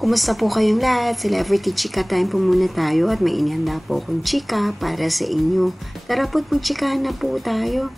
Kumusta po kayong lahat? Celebrity Chika time po muna tayo at may inihanda po akong chika para sa inyo. Tara po't magchikahan na po tayo.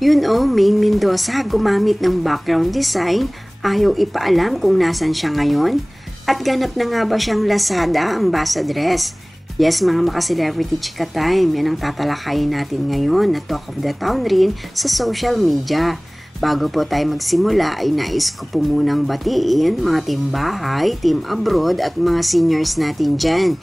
Yun o, oh, Main Mendoza gumamit ng background design, ayaw ipaalam kung nasan siya ngayon. At ganap na nga ba siyang Lazada ang basa dress? Yes mga maka-celebrity chika time, yan ang tatalakayin natin ngayon na talk of the town rin sa social media. Bago po tayo magsimula ay nais ko po munang batiin mga team bahay, team abroad at mga seniors natin dyan.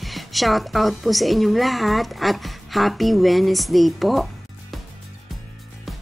Shout out po sa inyong lahat at happy Wednesday po!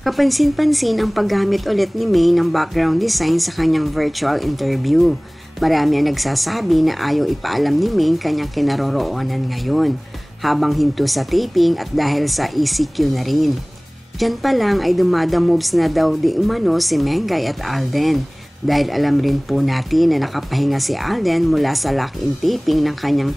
Kapansin-pansin ang paggamit ulit ni May ng background design sa kanyang virtual interview. Marami ang nagsasabi na ayaw ipaalam ni May kanyang kinaroroonan ngayon habang hinto sa taping at dahil sa ECQ na rin. Diyan pa lang ay dumada moves na daw di umano si Mengay at Alden dahil alam rin po natin na nakapahinga si Alden mula sa lock-in taping ng kanyang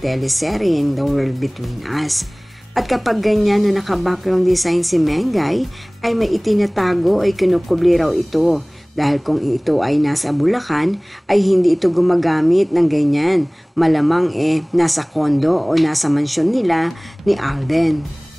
teleseryeng The World Between Us. At kapag ganyan na naka-background design si Mengay, ay may itinatago ay kinukubli raw ito dahil kung ito ay nasa Bulacan, ay hindi ito gumagamit ng ganyan. Malamang eh nasa kondo o nasa mansyon nila ni Alden.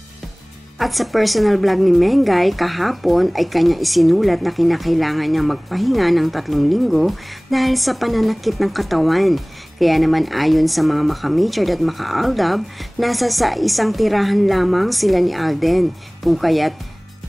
At sa personal blog ni Mengay kahapon ay kanya isinulat na kinakailangan niyang magpahinga ng tatlong linggo dahil sa pananakit ng katawan. Kaya naman ayon sa mga maka-Richard at maka-Aldab, nasa sa isang tirahan lamang sila ni Alden kung kaya't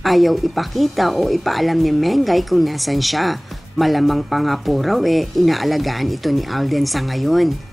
ayaw ipakita o ipaalam ni Mengay kung nasan siya. Malamang pa nga po raw eh, inaalagaan ito ni Alden sa ngayon.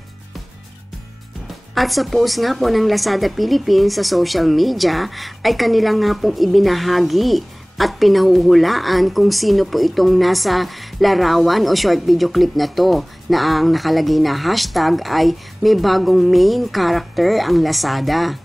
At sa post nga po ng Lazada Philippines sa social media ay kanilang nga pong ibinahagi at pinahuhulaan kung sino po itong nasa larawan o short video clip na to na ang nakalagay na hashtag ay may bagong main character ang Lazada.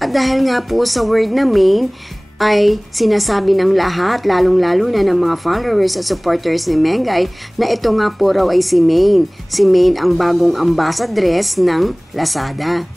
At dahil nga po sa word na main, ay sinasabi ng lahat, lalong-lalo na ng mga followers at supporters ni Mengay, na ito nga po raw ay si Maine. Si Maine ang bagong ambassadress ng Lazada.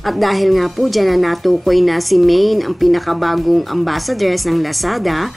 At dahil nga po dyan na natukoy na si Maine ang pinakabagong ambassadress ng Lazada,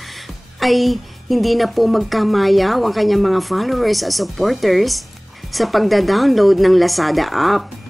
ay hindi na po magkamayaw ang kanyang mga followers at supporters sa pagda-download ng Lazada app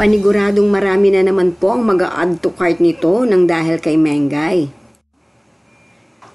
Paniguradong marami na naman po ang mag-add to cart nito nang dahil kay Mengay.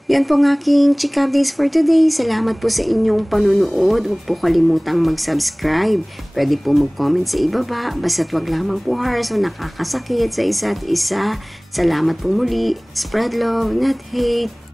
Yan po ang aking chika updates for today. Salamat po sa inyong panunood. Huwag po kalimutang mag-subscribe. Pwede po mag-comment sa ibaba. Basta't wag lamang po harsh o nakakasakit sa isa't isa. Salamat po muli. Spread love, not hate.